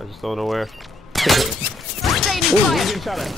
I just don't know where. Sustaining Ooh, fire. he's getting shot at.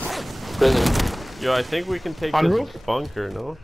Prison. Yo, I think we can take On this roof? bunker, no?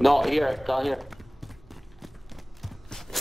No, here, down here.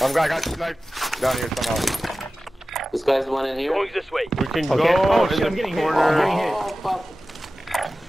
I'm I got sniped down here somehow. This guy's the one in here. Going this way. We can Okay. go Oh, in shit, the I'm getting corner. I'm getting hit. Oh, fuck.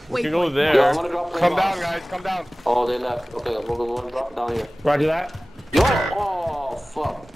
We Wait, can go wait. Yo, there. I'm drop Come bombs. down, guys. Come down. Oh, they left. Okay, we're gonna drop down here. Roger that. Yo! Oh, fuck.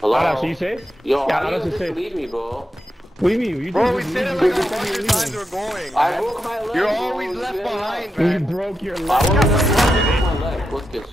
Hello? Aras, are you safe? Yo, Yeah, how do Aras you is just safe. leave me, bro? What do you mean? You Bro, just- we you said it just- like you a just said hundred you times were we're going, I man. broke my leg, You're bro. always You left behind, me? leaving. You broke your I leg. was gonna my leg. What's this?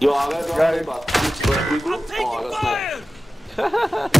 Yo, I gotta drop Got my it. box. Oh, I got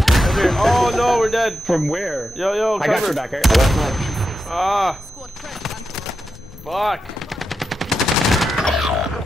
oh no, we're dead. From where? Yo, yo, cover. I got your back. I got sniped. Ah, Squad trench and fuck.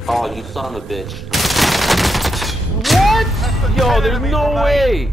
Oh, you son of a bitch. What? Yo, there's no way.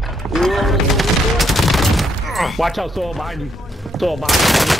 Watch out, Soul behind you. Soul behind you.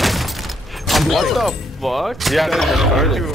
I'm What the fuck? Yeah, Retarded. there's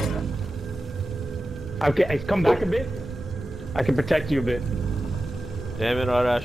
two. Okay, come back a bit. I can protect you a bit. Damn it, Arash.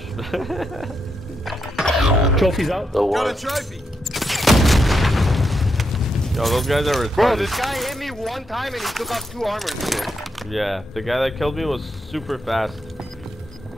Trophies out. The what? trophy. Yo, those guys are retarded. Bro, this guy hit me one time and he took off two armor and shit. Yeah, the guy that killed me was super fast.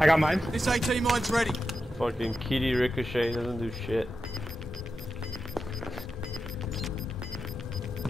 I got mine. This AT mine's ready. Fucking Kitty Ricochet doesn't do shit.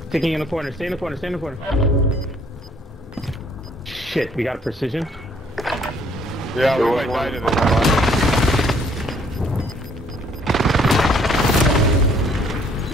Sticking in the corner. Stay in the corner. Stay in the corner. Shit, we got a precision. Yeah, we There might was die to this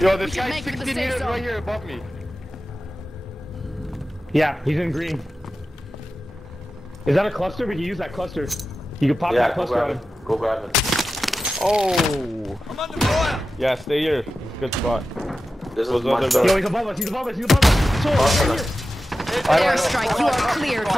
one. Yo, this guy's make the 60 safe meters zone. right here above me. Yeah, he's in green. Is that a cluster? We can use that cluster. You can pop Yeah, that go on grab him. it. Go grab it. Oh! I'm under fire. Yeah, stay here. Good spot. This Those is other. Yo, he's above us. He's above us. He's above us. Soul, right here. Airstrike, you are cleared. Oh,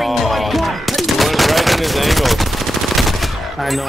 you oh. went right in his angle. I know.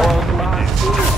Oh,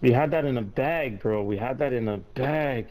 We had that in a bag, bro. We had that in a bag.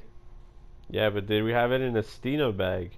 Yeah, but did we have it in a Stino bag?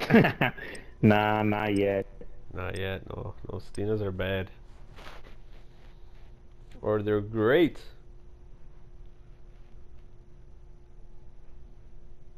nah, not yet. Not yet. No, no Stinas are bad. Or they're great.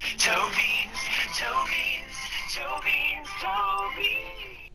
Tobies, Tobies, Tobies, Tobies.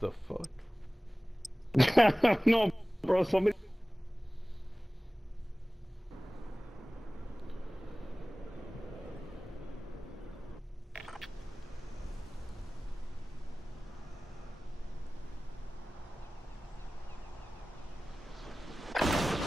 The fuck? no, bro. Somebody.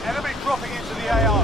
Enemy dropping into the AO.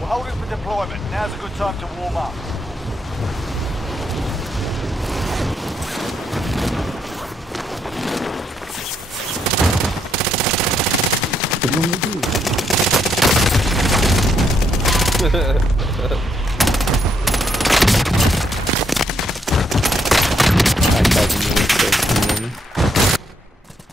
We're holding for deployment. Now's a good time to warm up.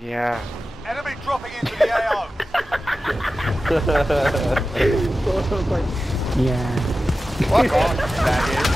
Yeah. Enemy dropping into the AO. Yeah. Fuck off, faggot.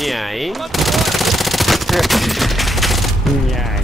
Yeah. eh? Yeah.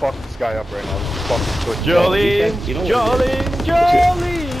Fuck this guy up right now. This is fucking good. Jolene, what Jolene, Jolene.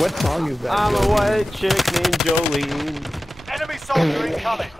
What song is that? I'm a white chick named Jolene. Enemy soldier incoming.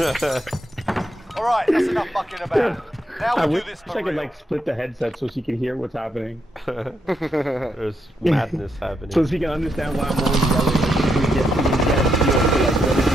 Alright, that's enough fucking about. Now I we'll wish do this I for could like split the headset so she can hear what's happening. There's madness happening. So she can understand why I'm always yelling. She can get, she can get a feel for like what it is.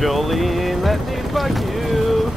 Jolene, let me fuck you.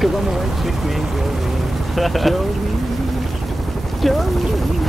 Cause I'm a white chick named Jolene. Jolene. Jolene.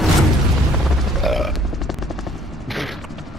Uh,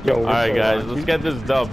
Yo, Alright, guys, Rocky? let's get this dub.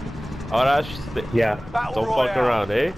Arash, Yeah. Battle don't fuck around, eh?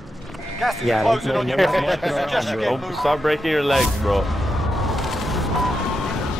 Gas is Yeah, closing don't- on your don't right. fuck around, Suggest you bro. get Don't moving. stop breaking your legs, bro.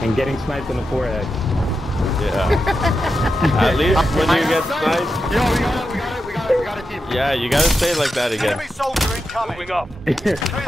And getting sniped in the forehead. Yeah. At least when you get sniped. Yo, we got it, we got it, we got it, we got a team. Yeah, you gotta say it like that again. Enemy soldier incoming. Moving up.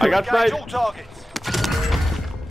I got sniped. all targets.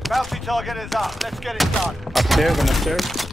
Bounty target is up. Let's get it done. Upstairs, I'm upstairs.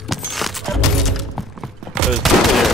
There's people here.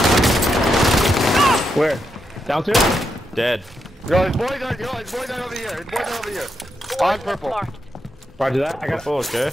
Where? Downstairs? Dead. Yo, his boys are, yo, his boys are over here, his boys are over here. On purple. Roger that. I got Purple, okay.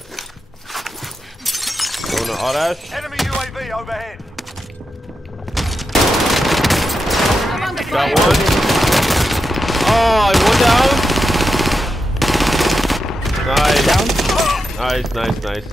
Going to Odash. Enemy UAV overhead. I'm under Got fire. one. Ah, oh, one down. Nice. down. Nice, nice, nice.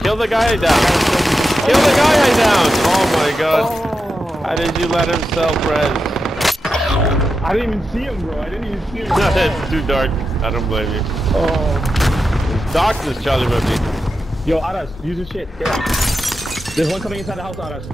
Kill the guy down. Kill the guy down. Oh my god. Oh. How did you let him self-res? I didn't even see him, bro. I didn't even see him. it's too dark. I don't blame you. Oh. Darkness, Charlie Murphy. Yo, Aras, use your shit. Get out. There's one coming inside the house, Aras.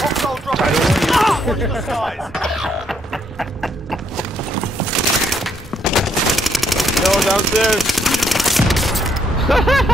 Hostile dropping. Watch the skies. No, downstairs.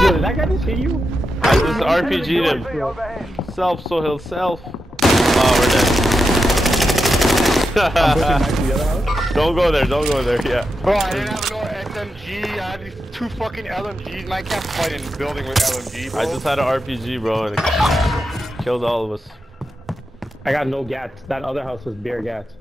Yo, did that guy just hit you? I just RPG'd him. Self, so he'll self. Oh, we're dead. back to the other house. don't go there, don't go there, yeah. Bro, I didn't have no SMG, I had these two fucking LMGs, and I can't fight in a building with LMG, bro. I just had an RPG, bro, and it killed all of us. I got no gats. That other house was bare gats.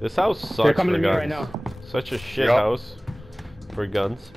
This house sucks They're coming for to me right now. Such a shit Yup. house for guns,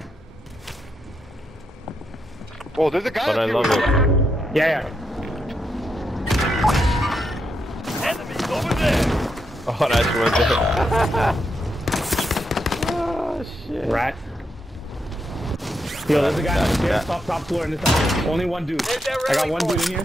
Oh, there's a guy but up I here love with- it. Yeah, yeah. Oh, that's went there. oh, shit. Rat. Yo, there's a guy That- upstairs, that- top, top floor in this house. Only one dude. I got one dude in here.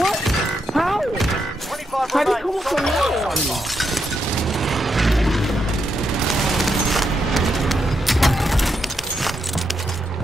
What? How? 25 How'd he come up Solid alone? work so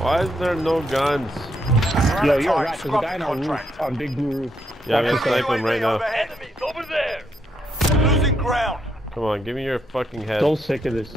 Why is there no guns? We're Yo, you're time. right. There's a guy the on our roof, on um, big blue roof. Yeah, I'm gonna snipe him right now. overhead. over there. Losing ground. Come on, give me your fucking head. So sick of this.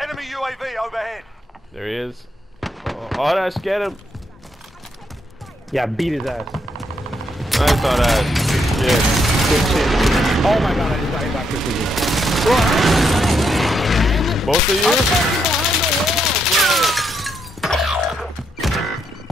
Enemy UAV overhead. There he is. Oh, Odash, get him. Yeah, beat his ass. Nice, Odash. Shit. Good shit. Oh my god, I just got hit by precision. Both of you?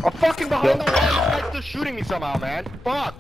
I'm fucking behind the wall, this guy's still shooting me somehow, man. Fuck!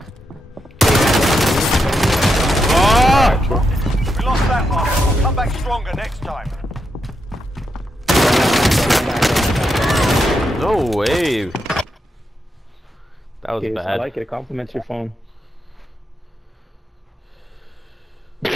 Oh! We lost that one. We'll come back stronger next time. No way. That was Okay, I bad. like it. It compliments your phone.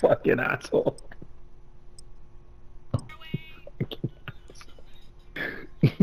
Fucking asshole.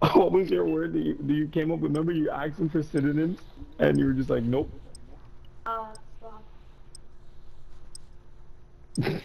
what was your word that you, that you came up with? Remember you asked him for synonyms and you were just like, nope. Uh, stop.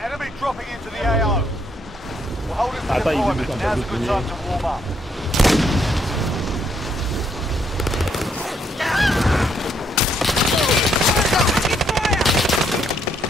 Enemy dropping into the AO. We're holding for I thought you did deployment. Now's a good time to warm up.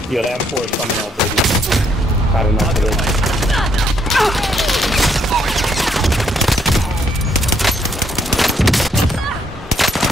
Yo, that M4 is coming out, baby. I don't know for this.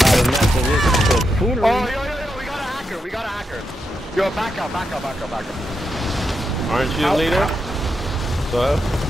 I don't know for this. So, Poonery. Oh, yo, yo, yo, we got a hacker, we got a hacker. Yo, back up, back up, back up, back up. Aren't you the leader? So?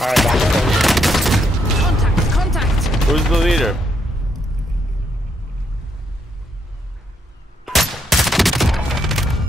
Alright, back. Contact, contact. Who's the leader?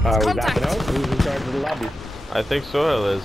Are we Contact. backing out? Who's in charge of the lobby? I think Soil is.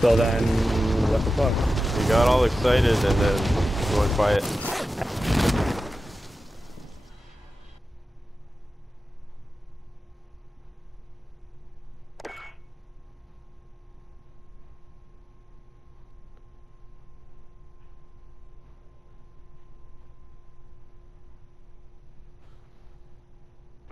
So then, what the fuck? He got all excited and then went quiet.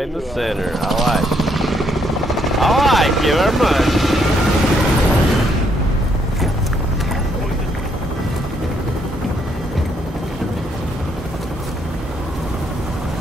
Right in the center. I like. I like you very much.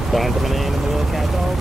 Found the name of the little cat dog.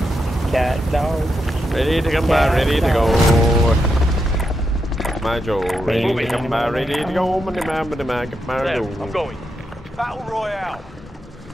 Cat dog. Ready to come by, ready to go. My Joe, ready to come by, ready to go. Money man, money man, get my Joe. I'm going. Battle Royale.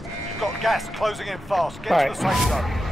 You've got gas closing in fast. Get Alright. to the safe zone.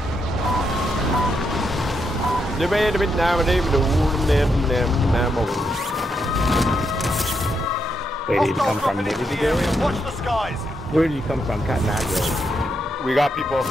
Where did you come from? Where did you the go? area. Watch the skies. Where did you come from, Cotton Eye We got people.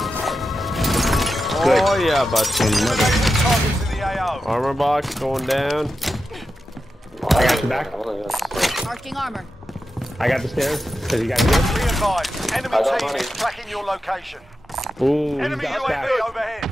Oh yeah, but Remaining targets in the AO. armor box going down. I got your back. Oh. Marking armor. I got the stairs. So you guys good? Be advised. Enemy I team is tracking your location. Ooh, Enemy got UAV back. overhead.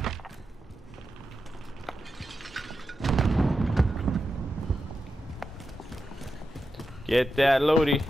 Get that loady.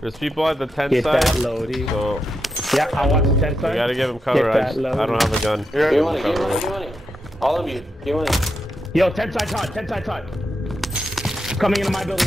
There's people at the tent Get side, that loady. so Yeah, I want the tent side. You gotta give them cover. I, just, I don't have a gun. Here. Give me money, give me money, give me money. All of you, give me money. Yo, 10 side Todd, 10 side Todd. Coming into my building.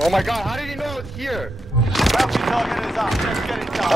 Oh my god, how did you know it's here? Bounty target is up. Let's get it done.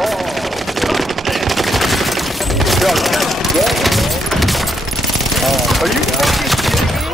Are you fucking kidding me?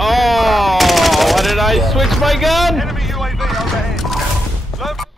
Oh, why did I switch my gun? Enemy UAV overhead. Look,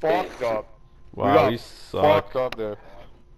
Fucked up. Wow, got we suck. Fucked up there.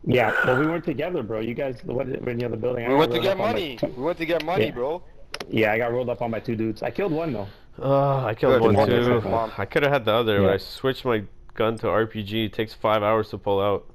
Yeah, well, we weren't together, bro. You guys what, were in the other building. We went to get up on by money. two- We went to get money, Yeah. bro. Yeah, I got rolled up on by two dudes. I killed one, though. Oh, I killed Good. one too. I could have had the other, but I switched my gun to RPG. It takes five hours to pull out.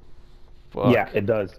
Fuck. Yeah, it does.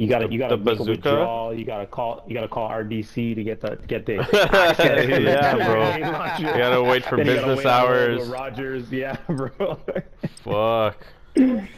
You gotta, The- you gotta the make a withdrawal. You gotta call, you gotta call RDC to get the get the. yeah, bro. You You gotta wait for business hours. Rogers, yeah, bro. Fuck. you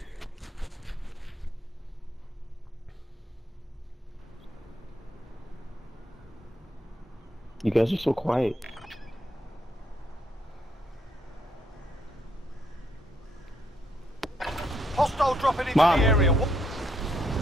guys are so quiet. hostile dropping into Mom. the area. Wa-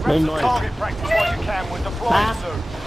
No noise. target practice while you can. We're deploying ah. soon.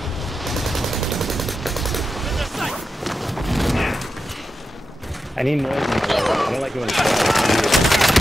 I need noise. I don't like it when it's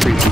creepy.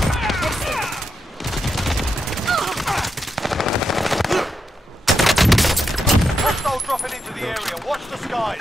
Hostile dropping into the area. Watch the skies.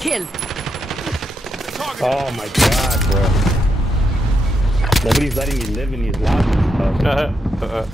Kill. Oh my god, bro. Nobody's letting me live in these lobbies. Bro. Uh-huh.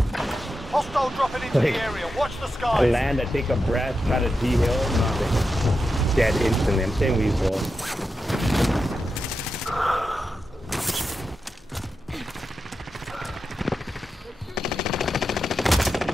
Hostile dropping into Like, the area. Watch the I land, I take a breath, try to de-hill, nothing. Dead instantly. I'm staying weasel.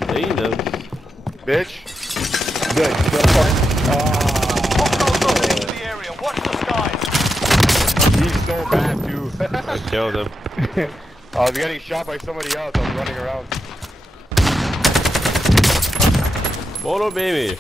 Damn. Bitch. Good. Good. Hostile dropping into the area. Watch the skies. He's so bad, too. I killed him. I was by somebody else. I was running around. Moto baby.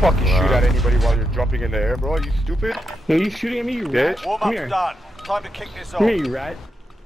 Fucking shoot Wow. at anybody while you're jumping in the air, bro. you stupid? Yo, you shooting at me, you rat? Bitch. Warm Come up's here. done. Time to kick this off. Come here, you rat.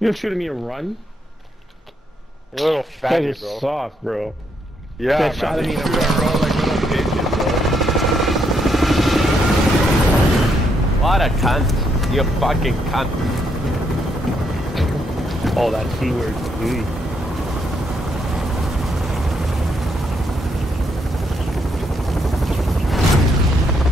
You're shooting me a run? You little You guys faggot, are bro. soft, bro. Yeah, That shot at me They in the shoot at bro like little bitches, bro. What a cunt. You fucking cunt. Oh, that C word. Mm.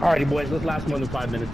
Alrighty, boys, let's last more than five minutes.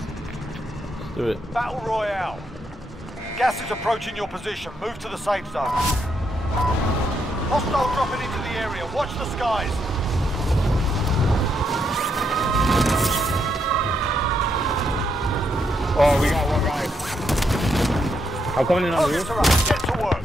Let's do it. Battle Royale. Gas is approaching your position. Move to the safe zone. Hostile dropping into the area. Watch the skies. Oh, we got one guy. I'm coming in on the Targets roof. Get to work.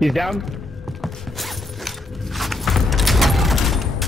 He's down.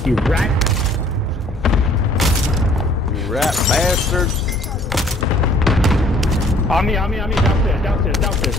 You rat. You rat bastards. On me, on me, on me. Downstairs, downstairs, downstairs.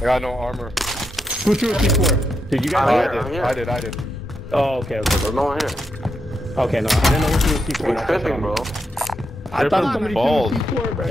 I got no armor. Who threw a C4? Did you guys I'm do here, it? I'm here. I did, I did. Oh, okay, okay. There's no one here. Okay, no, I didn't know who threw a C4. We're That's tripping, what bro. I thought Tripping somebody balls. threw a C4, bro.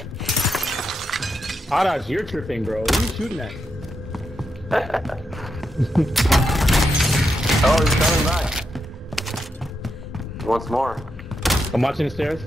Arash, you're tripping, bro. What are you shooting at? Oh, he's coming back. Once more. I'm watching the stairs.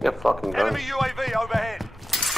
Get fucking gun. Enemy UAV overhead.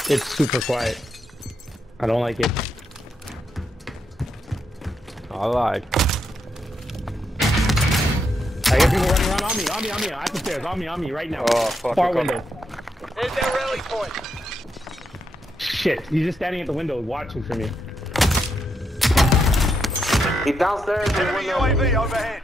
It's super quiet. I don't like it. I like. I hear people running around on me, on me, on me, at the stairs, on me, on me, right now. Oh, fuck, Far window. Here's their rally point. Shit, he's just standing at the window watching for me. He's downstairs in the Enemy window. UAV overhead.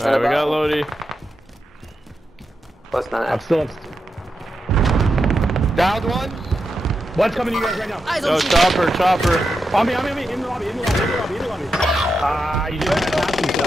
Alright, we got Lodi. What's I'm that? still up. Downed one. What's coming to you guys right now? Eyes Yo, on G. chopper, chopper. On me, on me, on me, in the lobby, in the lobby, in the lobby, in the lobby. Ah, you didn't have to ask me, so.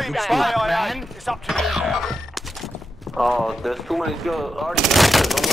Team KIA. It's up to you. Oh, there's too many skills. Already downstairs. Don't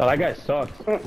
Oh, that guy sucks.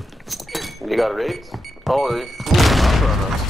You got rates? Oh, they flew on us.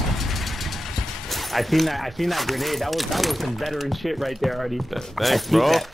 I seen that. I seen that grenade. That was that was some veteran shit right there, Artie. Thanks, bro. that.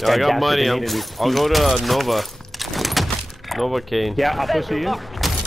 Yo, I got money. I'm, grenade is I'll go to uh, Nova. Nova Kane. Yeah, I'll push you.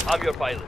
I'm your pilot.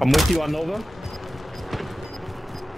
I'm with you on Nova.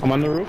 I'm on the roof.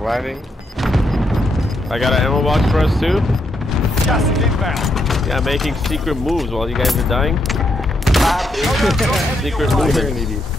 Landing. I got an ammo box for us too. Gas is inbound. Yeah, making secret moves while you guys are dying. Secret You're movements.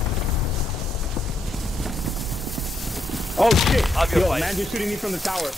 Oh shit! I'll be Yo, man, you're shooting me from the tower,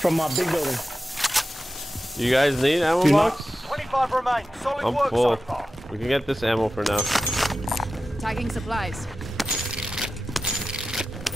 from my big building. You guys need ammo Do not- 25 remain. Solid I'm work full. so far. We can get this ammo for now. Tagging supplies.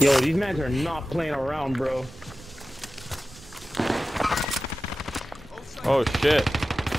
Yo, these mans are not playing around, bro. Oh shit.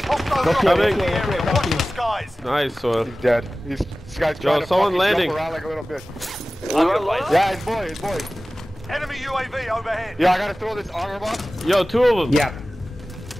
Hostile Let's dropping go, in let's the go, area. Watch the skies. Nice soil. He's dead. He's, this guy's Yo, trying to someone fucking landing. jump around like a little bitch. I'm your pilot. Yeah, his boy, his boy. Enemy UAV overhead. Yeah, I gotta throw this armor box. Yo, two of them. Yeah.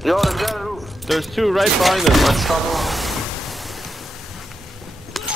Yo, there's got a roof. There's two right behind us. Come on.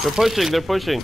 They're pushing. They're pushing.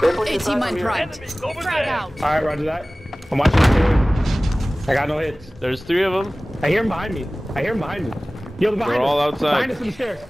They put 18 mine primed. Over Frag out. All right, roger that. I'm watching the. I got no hits. There's three of them. I hear him behind me. I hear him behind me. Yo, they're behind They're us. all outside. Behind us in the stairs.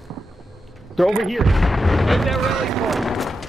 They're over here. Here's their rally point.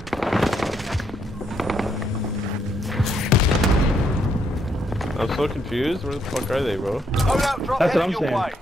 I'm so confused. Where the fuck are they, bro? Loadout drop That's what I'm saying. way.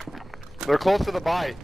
They're close to the buy.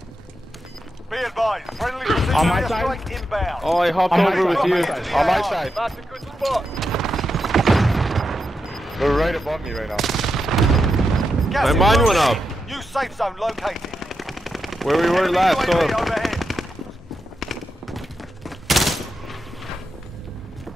Be advised. Friendly precision On my side? inbound. Oh, I hopped On over side, with on you. side. On my side. That's a good spot. They're right above me right now. Gas My is mine went up. New safe zone located. Where we were last. UAV overhead.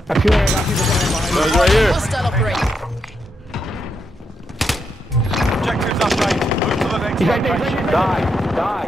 I feel like I got people coming behind me. right here. He's right there, he's location. right there. Die, die.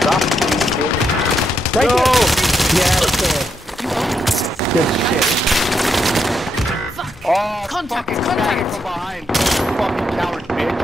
Stop. Right No. there. Yeah, that's it. Good shit. Oh, Contact, fucking contact. stabbing from behind. Fucking coward bitch.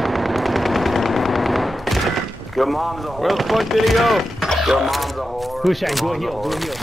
Your mom's a whore. Where the whore. fuck did he go? Your mom's a whore. Who's Shang? Your Do a mom's heal, do a whore. heal.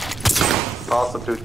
Prostitute.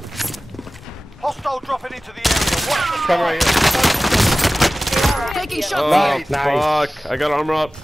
Hostile dropping into the area. Watch the Come right here. Taking Oh, shots. Nice. fuck. I got armor up.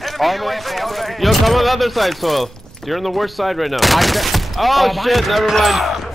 Enemy UAV overhead. Yo, come on the other side, Soil. You're on the worst side right now. Oh, oh, shit, never mind.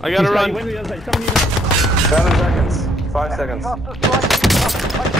I gotta He's run. Wait, the other side. Somebody else. Seven seconds. Five seconds.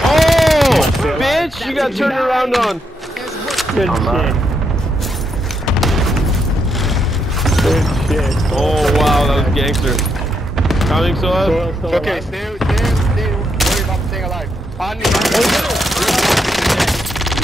Oh, bitch, you got turned around on. There's work. Good oh, shit. Good shit. Oh, wow, that was gangster. Coming, Soil. Soil Okay, alive. stay, stay, stay. Worry about staying alive. On me. Oh,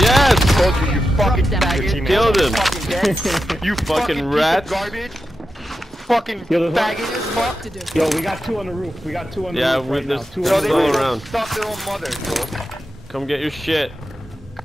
Yes! Told you, you fucking them. faggot. Killed him. Fucking. You Fucking rat. Garbage. Fucking Yo, faggot as fuck. Yo, we got two on the roof. We got two on the Yeah, roof we- right there's- Two Yo, on the all roof. around. Stop their own mother, bro. Come get your shit.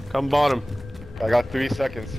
Come bottom. I got three seconds.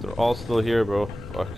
They're all still here, bro. Fuck.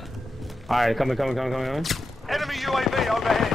Alright, coming, coming, coming, coming, coming. Enemy UAV overhead.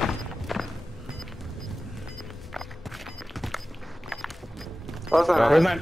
What's that? Where's my...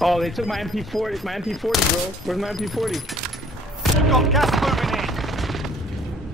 Oh, they took my MP40, my MP40, bro. Where's my MP40? You've got gas moving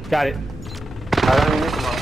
in. Got it. I don't need to know.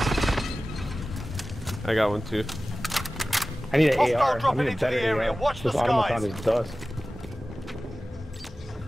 I got one too. I need an Hostile AR. I need a into the better area. AR. Watch the This automaton skies. is dust.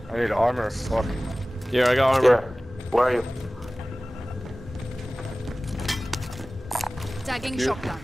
I need armor. Fuck. Here, I got armor. Yeah. Where are you? Tagging shotgun.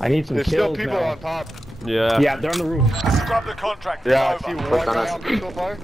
I need some There's still people now. on top. Yeah. Yeah, they're on the roof. Grab the contract. Yeah, I see one guy on me so far.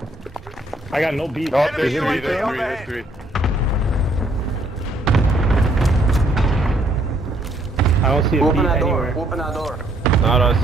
I got no beat. No, there's three, there's three, there's three. I don't see a Open beat that door. anywhere. Open that door. Not us.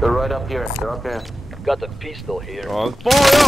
They're right up here. They're up here. Got the pistol here. Oh, oh, yo!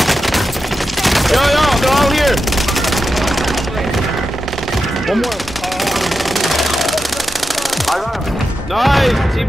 Yo, yo, they're all here! One more.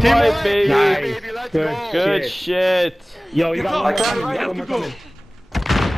Nice! Team fight, baby! Nice. Baby, let's Good go. Good shit. shit! Yo, you got one I more can't coming. You got run. one more coming.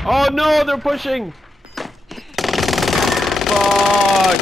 Oh no, they're pushing! Fuck!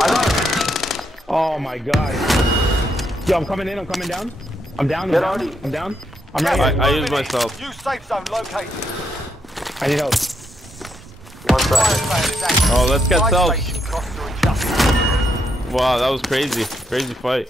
I got him. Oh my god. Yo, I'm coming in. I'm coming down. I'm down. I'm Get down. already. I'm down. I'm Gas right is I- I use myself. New safe zone located. I need help. One Fire second. fan is active. Oh, let's get Fire self. station costs are adjusted. Wow, that was crazy. Crazy fight.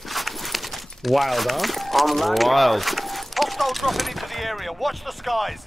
Wild, huh? I'm lagging. Wild. Hostile dropping into the area. Watch the skies.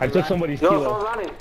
I took somebody's Yo, kilo. someone's running.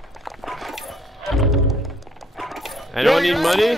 Anyone Yo, need money?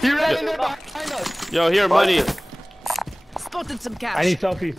He ran in there behind us. Yo, here, money. Spotted some cash. I need selfies.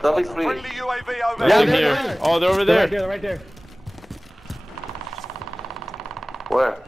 Selfie's free. Friendly UAV Nothing overhead. they're here. there. Oh, they're over They're right there. there. Right there. Where?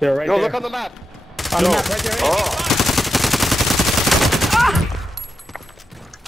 They're right Yo, there. look on the map. On the map, right there. Oh.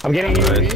I'm getting you. Nice.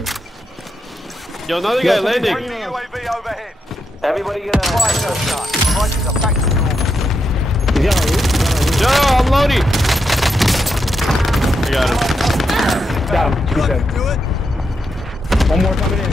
Yo, another guy landing. UAV overhead. Everybody get a... sale start. Prices are back to normal. He's on the roof. He's on the roof. Yo, I'm loading. I got him. Got him. He's dead. Do it. One more coming in.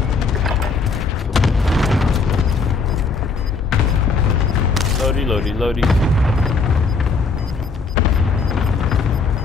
Loady, loady, loady.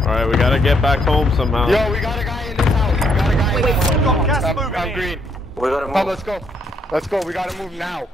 Alright, we gotta get back home somehow. Yo, we got a got a guy in this house. Got gas I'm, moving I'm in. green. We gotta Come, move. let's go. Let's go. We gotta move now.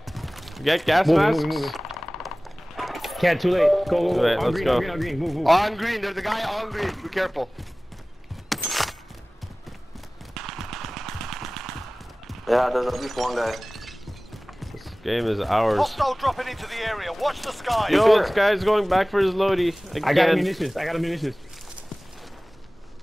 Get gas Moving, masks. moving, moving. Can't, too late. Go, go, Too go. late, on let's green, go. on green, on green. Move, move. On green. There's a guy on green. Be careful. Yeah, there's at least one guy. This game is ours. Hostile dropping into the area. Watch the skies. Yo, this guy's going back for his loady again. I got munitions. I got ammunitions.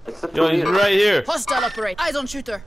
Except Yo, he's here. right here. Hostile operate. Eyes on shooter.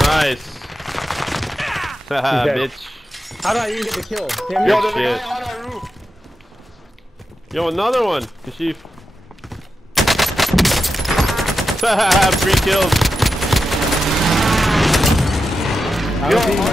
Nice. Haha, dead. bitch. How did I even get the kill? Damn Yo, it. there's a guy on our roof. Yo, another one. Kashif. Haha, Three kills. Yo, see on. I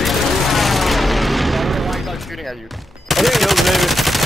don't know why he's not shooting at you. Three kills, baby.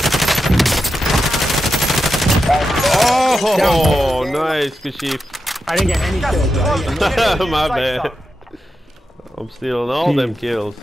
Oh, nice, Kashif. I didn't get any kills. is though. I didn't get closing. Get to the My bad. I'm stealing all them hmm. kills.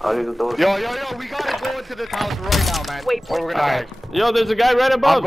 I'll use. Yo, yo, yo, we gotta go into this house right now, man. Wait, or we're gonna die. Yo, there's a guy right above.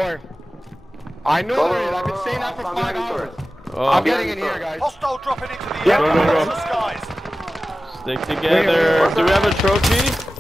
I know Go, there is. I've been go, saying that for I'm five hours. Oh, I'm getting in here, guys. Hostile dropping into the Yeah, area. go, go, go. the skies. Stick together. Do we have a trophy?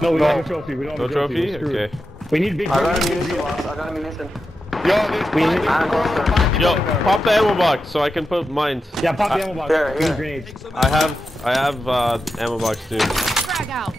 No, we don't have a trophy. We don't No have a trophy. trophy? Okay. We need big I got a trophy. munition box. I got a munition. Yo, there's We- five people going, cluster. five people Yo, in there. pop the ammo box so I can put mines. Yeah, pop the ammo box. There, We here. grenades. I have, I have uh, ammo box too. Frag out.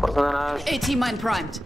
What's in that ash? AT mine primed.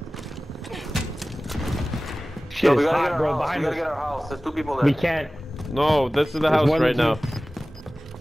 Shit, Yo, we gotta hot, get our bro. house. We Behind gotta get our house. There's two people there. We can't. No, this is the house right now.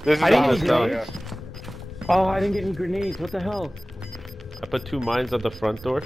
This is I the house get down grenades. here. Oh, I didn't get any grenades. What the hell? I put two mines at the front door.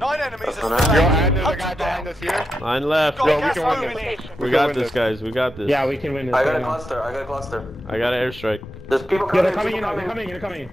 Nine enemies That's are an still ash. Yo, there's a guy behind us here. Nine left. Yo, we can win this. We We got this, guys. We got this. Yeah, we can win this. I got a cluster. I got a cluster. I got an airstrike. There's people Yeah, coming. they're coming in. They're coming in. They're coming in.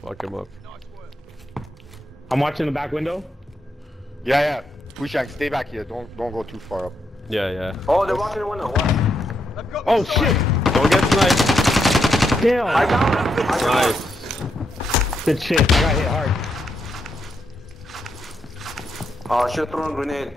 Fuck him up. I'm watching the back window. Yeah, yeah. Pushank, stay back here. Don't don't go too far up. Yeah, yeah. Oh, they're watching the window. What? Oh shit! Don't get sniped. Damn! I got him. I got him. Nice. Good shit. I got hit hard. Oh, I should have thrown a grenade.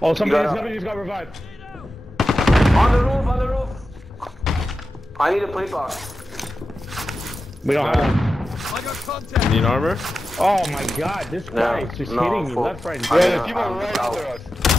Oh, somebody, got- somebody just got revived. On the roof, on the roof. I need a plate box. We don't have one. Need armor? Oh my god, this guy is just no, hitting me left, right, and I Yeah, center. know, there's people I'm right out. under us.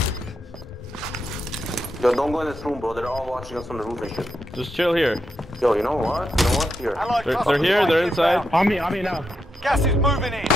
Yo, don't go in this room, bro. They're all watching us from the roof and shit. Just chill here. Yo, you know what? You know what? Here. Allied They're, they're here. They're inside. inbound. On me, on me now. Gas is moving in.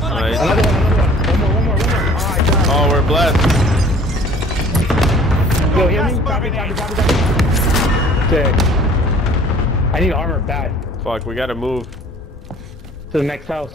Nice. Another one, another one. One more, one more, one more. Oh, Oh, we're blessed. Yo, hear me? gas Copy, copy, copy, copy. Sick. I need armor bad. Fuck, we gotta move. To the next house.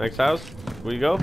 Next house? We go?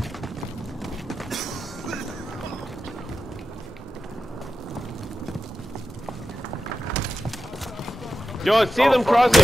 Yo, I see them crossing.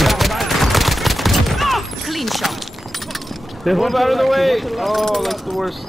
Clean shot. There's Move out of the way. there's one to left, Oh, that's the worst.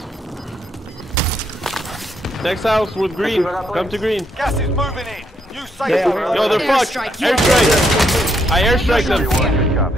Next house with green. Come to green. Gas is moving in. Use safe Yeah, zone. we're- Yo, they're fucked. Airstrike. Airstrike. I airstrike them. Yo, they got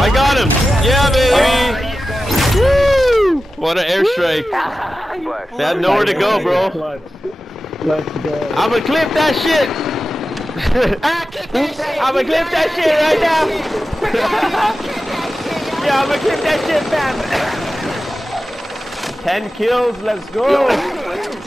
I got him. Yeah, baby. Woo! What an airstrike. They had nowhere to go, bro. Clutch. Let's go. I'ma clip that shit. I'ma clip that shit right now. yeah, I'ma clip that shit, fam. Ten kills, let's Yo, go. we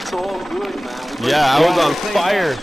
so good, man. Yeah, I was on fire.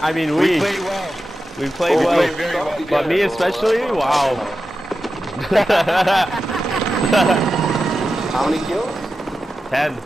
I mean, we We played well. we played well, very well. but me especially, wow. How many kills? Ten.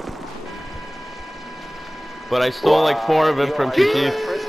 But I stole like four of them Yo, from I- Kiki. First,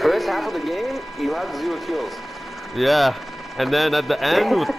first half of the game, you had zero kills. Yeah, and then at the end, with,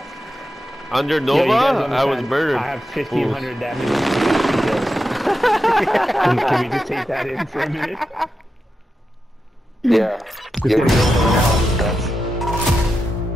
under Nova, you guys I was understand? murdered. I have 1500 damage. can, can we just take that in for a minute? Yeah. Just Yeah. gonna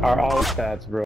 our all stats, bro.